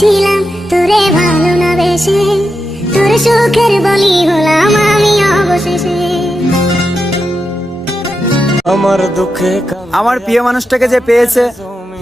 ছিলাম তোরে ভালো না বেশে। তোর সুখের বলি হলাম আমি অবশেষে। আমার দুঃখে আমার প্রিয় মানুষটাকে যে পেয়েছে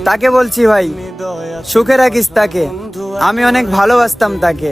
তাকে বলছি ভাই সুখে রাখিস তাকে। আমি অনেক ভালোবাসতাম তাকে।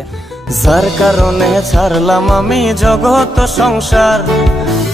যার কারণে ছাড়লাম আমি জগৎ সংসার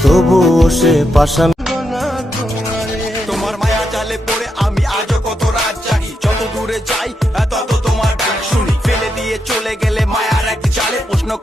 তবুও সে পাশান তোমার মায়া জালে পড়ে আমি আজও কত রাত জাগি। যত দূরে যাই তত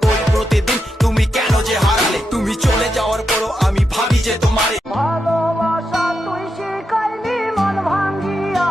করি প্রতিদিন? তুমি কেন যে হারালে? তুমি চলে যাওয়ার পরও আমি ভাবি যে তোমারে। ভালোবাসা তুই শিখাইলি মন ভাঙ্গিয়া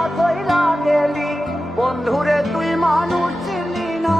গেলি। বন্ধুরে তুই মানুষ চিনলি না।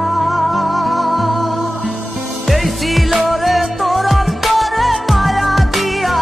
এই ছিল রে তোর অন্তরে মায়া দিয়া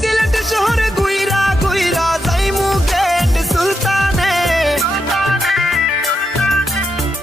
সিলেট শহরে গুইরা গুইরা যাই মুগেট সুলতানে।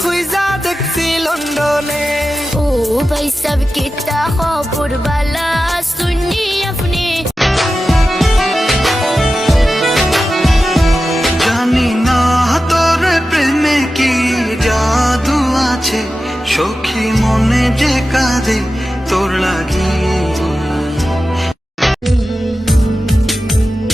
খুইজা দেখছি লন্ডনে। ओ भाई सब कितना खबर वाला सुनी अपने জানি না তোর প্রেমে কি জাদু আছে সখী মনে যে কাঁদে তোর লাগি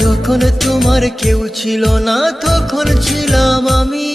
যখন তোমার কেউ ছিল না তখন ছিলাম আমি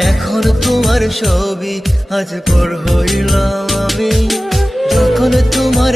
এখন তোমার ছবি আজ পর হইলাম আমি। যখন তোমার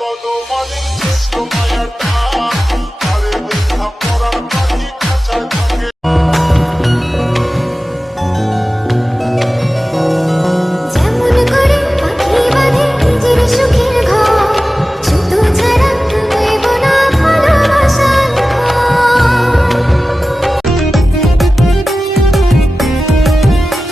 কত মালিক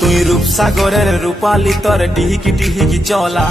তুই রূপসাগরের রূপালি তোর ডিহিকি ডিহিকি চলা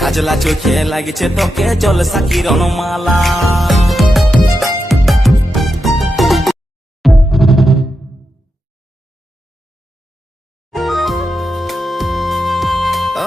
কাজলা চোখে লাগিছে তোকে জল সাকির অনুমালা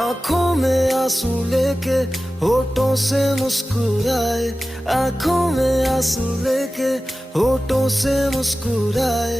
आंखों में आंसू लेके होठों से मुस्कुराए आंखों में आंसू लेके होठों से मुस्कुराए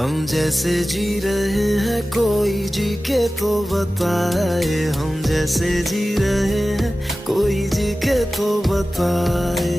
हम जैसे जी रहे हैं कोई जी के तो बताए हम जैसे जी रहे हैं कोई जी के तो बताए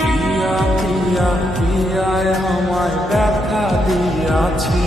প্রিয়া প্রিয়া প্রিয়ায় আমায় ব্যথা দিয়াছে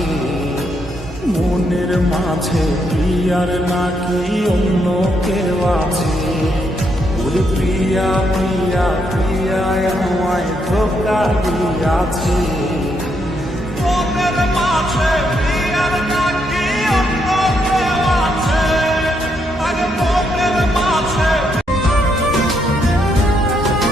মনের মাঝে প্রিয়ার নাকি অন্য কেউ আছে প্রিয়া প্রিয়া প্রিয়ায় আমায় ধোকা দিয়াছে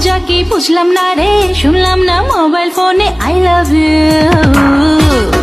মজা কি? বুঝলাম না রে শুনলাম না মোবাইল ফোনে আই লাভ ইউ